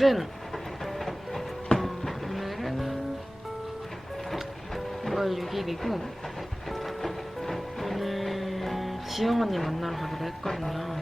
오늘은 어, 오늘은 5월 6일이고 오늘 지영 언니 만나러 가기로 했거든요.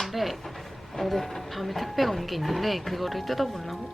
근데 어제 밤에 택배가 온 게 있는데 그거를 뜯어보려고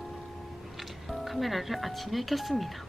카메라를 아침에 켰습니다.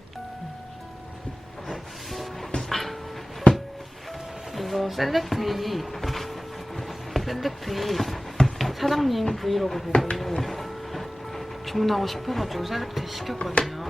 이거 셀렉트이 셀렉트이 사장님 브이로그 보고 주문하고 싶어가지고 셀렉트 시켰거든요.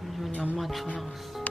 잠시만요, 엄마한테 전화가 왔어.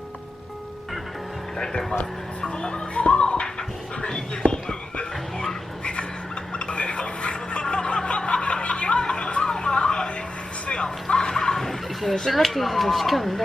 이제 셀렉트에서 시켰는데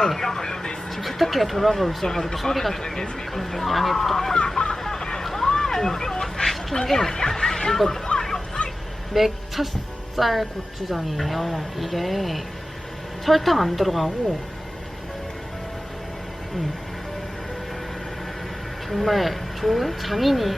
지금 세탁기가 돌아가고 있어가지고 소리가 조금 그런 거 양해 부탁드립니다. 좀 시킨 게 이거 맥 찹쌀 고추장이에요. 이게 설탕 안 들어가고 음, 정말 좋은 장인이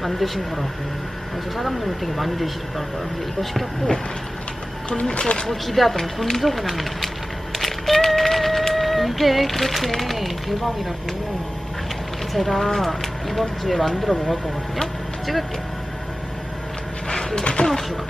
만드신 거라고. 그래서 사장님이 되게 많이 드시더라고요. 그래서 이거 시켰고 건, 저, 저 기대하던 건조 그냥이에요. 이게 그렇게 대박이라고. 제가 이번 주에 만들어 먹을 거거든요. 찍을게요. 코코넛 슈가.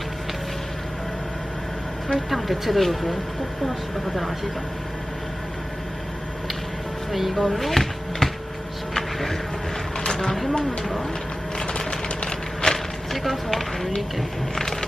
설탕 대체대로 좋은 코코넛 슈가 다들 아시죠? 그래서 이걸로 제가 해먹는 거 찍어서 올리겠습니다.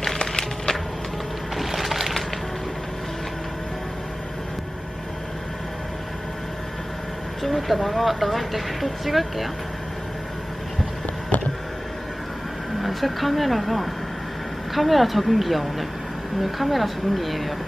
좀 이따 나가, 나갈 때 또 찍을게요. 아, 새 카메라가 카메라 적응기야 오늘. 오늘 카메라 적응기예요, 여러분.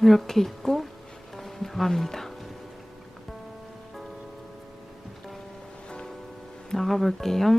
이렇게 입고 나갑니다. 나가볼게요.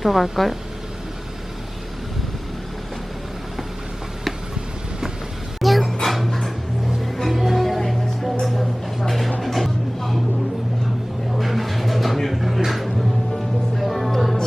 들어갈까요?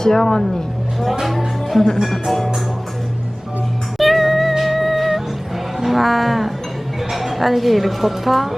지영 언니. 우와. 딸기 리코타,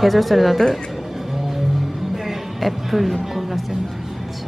계절 샐러드, 애플 루꼴라 샌드위치.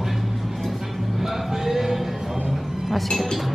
맛있겠다.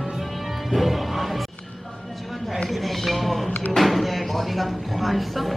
지금 잘 지내죠. 지금 이제 머리가 맛있어? 전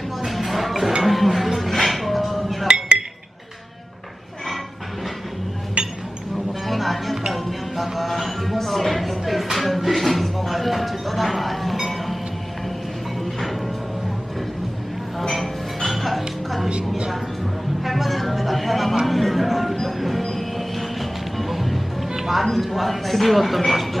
그리웠던 맛이죠.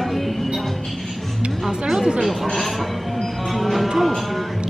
아 샐러드 샐러드 맛있어. 난 처음 먹어.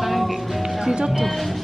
딸기. 디저트.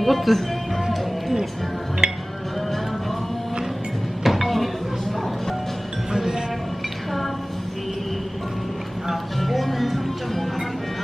요거트. 아, 기본은 3.5점이구나.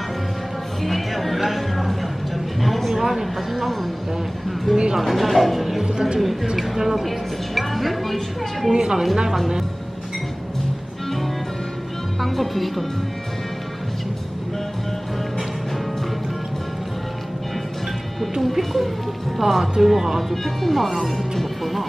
이제 온라인은 0점이네. 이거 하니까 생각나는데 공이가 맨날 갔네. 공이가 맨날 갔네. 딴거 드시던데. 보통 피코파 들고 가가지고 피코마랑 같이 먹거나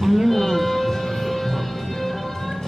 아니면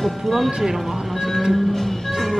뭐 브런치 이런 거 하나씩 음. 챙겨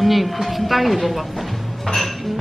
언니 부침 딸기 먹어봤어. 음.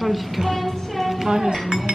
빨리 시켜. 맛있어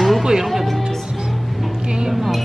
놀고 이런 게 너무 재밌어 게임하고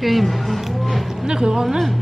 게임. 근데 그거는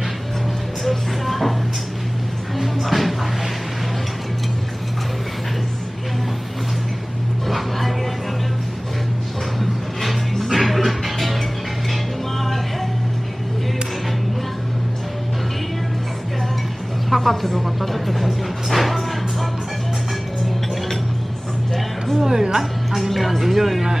토요일 날 아니면 일요일 날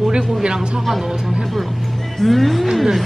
오리고기랑 사과 넣어서 해볼러. 음.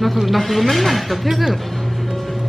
나, 그, 나 그거 맨날 진짜 퇴근.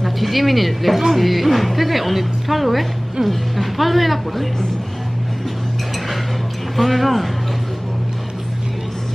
나 디디미니 레시피 응, 응. 퇴근 언니 팔로우 해? 응. 나그 팔로우 해놨거든? 거기서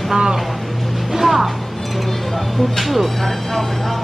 나 호박, 고추,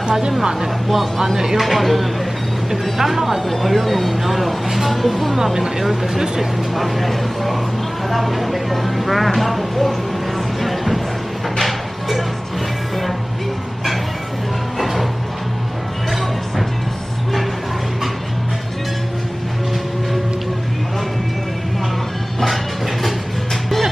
다진 마늘, 뭐 마늘 이런 거는 이렇게 잘라가지고 얼려놓으면 볶음밥이나 이럴 때 쓸 수 있으니까.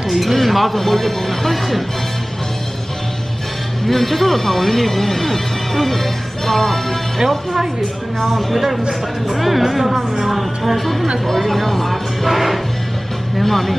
음, 맞아. 멀리 보면 훨씬. 왜냐면 채소도 다 올리고. 그리고 막 에어프라이기 있으면 배달 음식 같은 거 음, 음. 간단하면 잘 소분해서 얼리면 내 말이.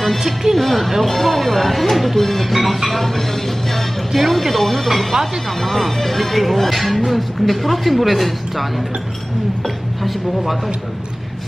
난 치킨은 에어프라이어에 한번더 돌리면 더 맛있어. 기름기도 어느 정도 빠지잖아, 밑으로. 궁금했어. 근데 프로틴 브레드는 진짜 아닌데. 음. 다시 먹어봐도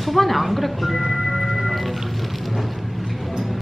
초반에 안 그랬거든.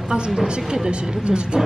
닭가슴살 시키듯이 이렇게 시켜.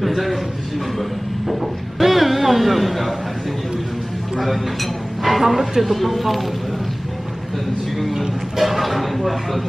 매장에서 드시는 거예요? 응, 응, 응. 안 생기고 이런 논란이 좀 단백질도. 일단 지금은 저는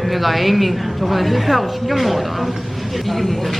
근데 나 에이밍 저번에 실패하고 신경 먹었잖아. 이게 문제야.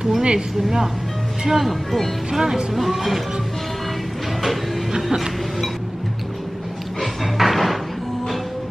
돈이 있으면 시간이 없고, 시간이 있으면 돈이 없어.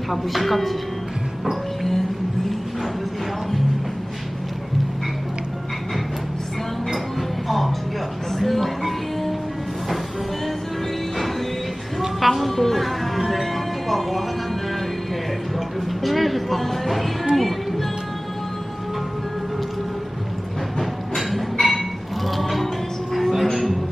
다 무식같이. 빵도 뭐 하나는 이렇게 홈레스 빵.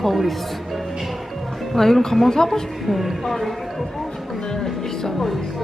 거울 있어. 나 이런 가방 사고 싶어. 아, 여기 그거 하고 싶은데 비싸. 거 있어.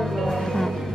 응.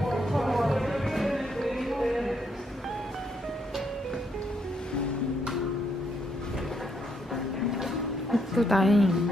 예쁘다잉.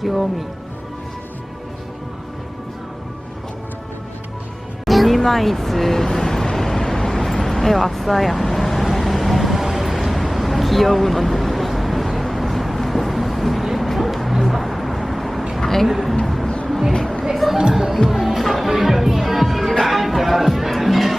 귀요미. 신라이즈에 왔어요. 귀여운 언니. 엥?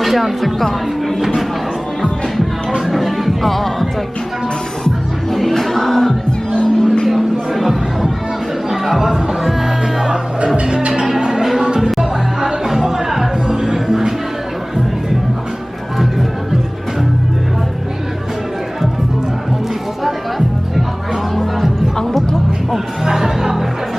어디 앉을까?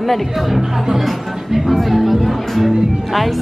아메리카노. 아이스.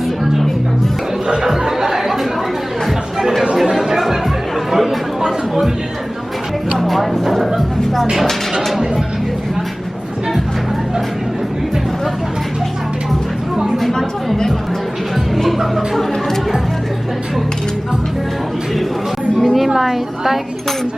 미니마이 딸크림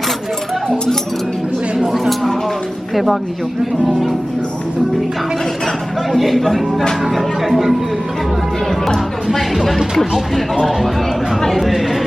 대박이죠.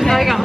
딸기 안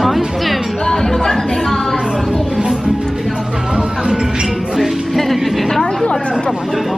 맛있지? 딸기가 진짜 맛있다.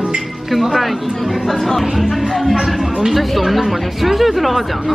금딸기. 멈출 수 없는 맛이야. 술술 들어가지 않아?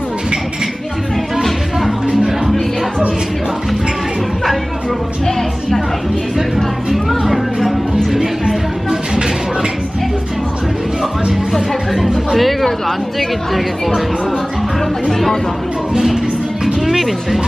베이글도 안 쫄깃쫄깃거리고 맞아 풍밀인데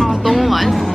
아 너무 맛있어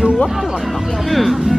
요거트 같다. 응.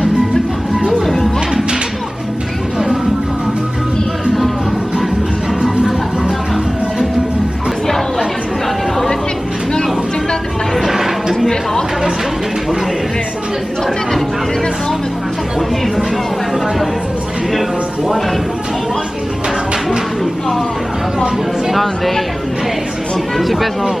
나는 내일 집에서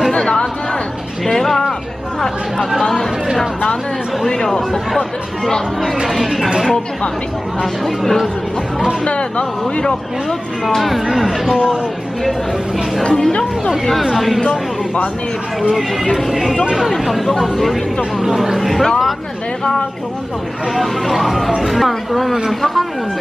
근데 나는 내가 사, 아, 나는 그냥 나는 오히려 없거든? 그런 거부감이? 나는? 보여주는 거. 근데 나는 오히려 보여주면 더 긍정적인 감정으로 많이 보여주고 부정적인 감정을 보여준 적은 없는데 나는 내가 경험상 있어. 아, 그러면은 사가는 건데.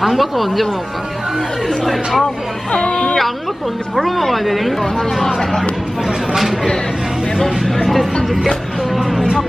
앙버터 언제 먹을 거야? 아, 이게 앙버터 언제 바로 먹어야 돼 냉동. 하는 거 됐으면 좋겠어 하고.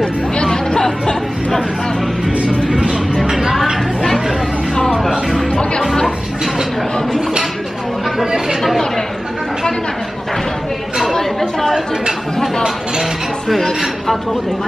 왜? 아 저거 내가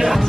너무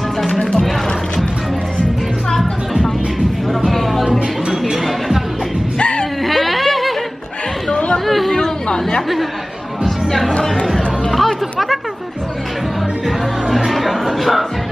아저 바닥한 소리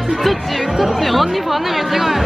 미쳤지 미쳤지 언니 반응을 찍어야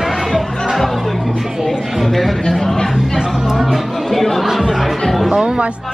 너무 맛있죠?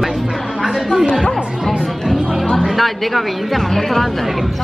맛있어 나나 내가 왜 인생 막못을 하는지 알겠지?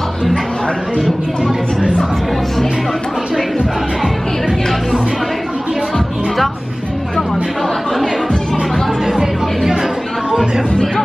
진짜?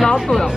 나도요.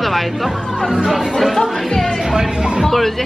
더 맛있어? 모르지?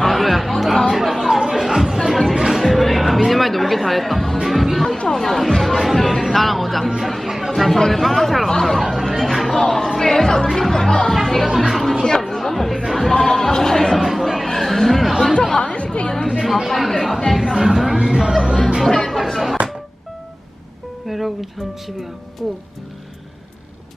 아루야. 미니마이 오길 잘했다. 나랑 오자. 나 저번에 빵 맛이 하러 왔어. 엄청 많이 시키긴 했는데 여러분, 전 집에 왔고,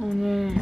오늘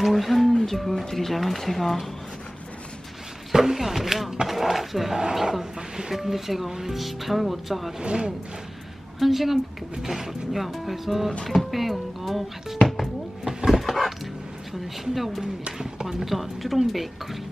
뭘 샀는지 보여드리자면, 제가 산 게 아니라 왔어요. 비가 마켓에. 근데 제가 오늘 집 잠을 못 자가지고, 한 시간밖에 못 잤거든요. 그래서 택배 온 거 같이 듣고, 저는 쉬려고 합니다. 완전 쭈롱 베이커리.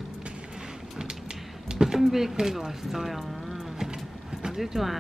쭈롱 베이커리가 왔어요. 아주 좋아.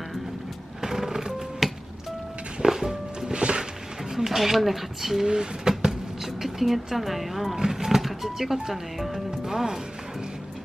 전 저번에 같이 슈팅 했잖아요. 같이 찍었잖아요. 하는 거.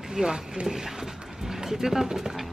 그게 왔습니다. 같이 뜯어볼까요?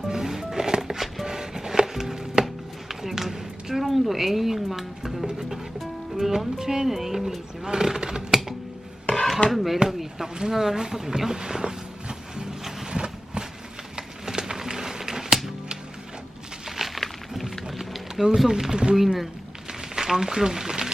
제가 쭈롱도 에이밍만큼 물론 최애는 에이밍이지만 다른 매력이 있다고 생각을 하거든요. 여기서부터 보이는 왕크럼블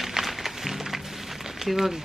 대박이죠.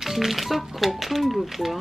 진짜 커. 큰게 뭐야?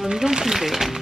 완전 큰데요?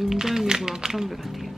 인절미구나 크럼블 같아요.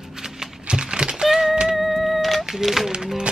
그리고 오늘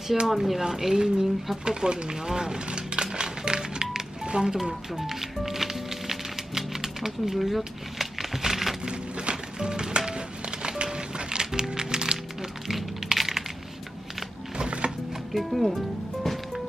지영 언니랑 에이밍 바꿨거든요. 광정육 크럼블. 아, 좀 눌렸다. 그리고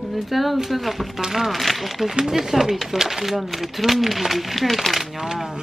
오늘 샐러드 샐러 갔다가 옆에 핸디샵이 있어 들렸는데 드로잉북이 필요했거든요.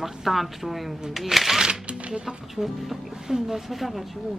막당한 드로잉북이. 근데 딱, 좋, 딱 예쁜 거 찾아가지고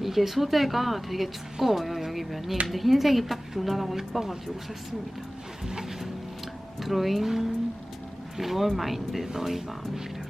이게 소재가 되게 두꺼워요, 여기 면이. 근데 흰색이 딱 무난하고 예뻐가지고 샀습니다. 드로잉 유월 마인드 너의 마음을 열어.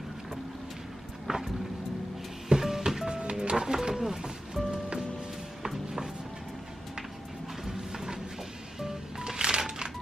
이렇게 해서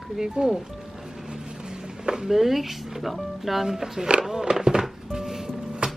그리고 멜릭스라는 곳에서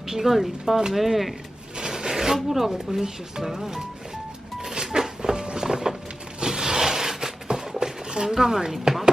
비건 립밤을 써보라고 보내주셨어요. 건강한 립밤.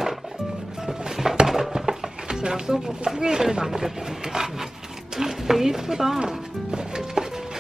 제가 써보고 후기를 남겨드리겠습니다. 음, 되게 예쁘다.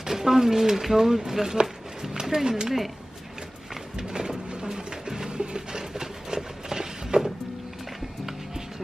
립밤이 겨울이라서 필요했는데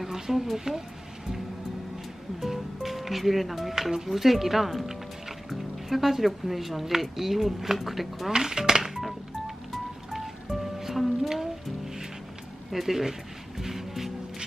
제가 써보고 음, 여기를 남길게요. 무색이랑 세 가지를 보내주셨는데 2호 루크래커랑 3호 레드벨벳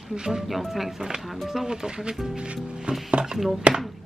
한번 영상에서 다음에 써보도록 하겠습니다. 지금 너무 편해.